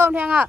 冬天啊。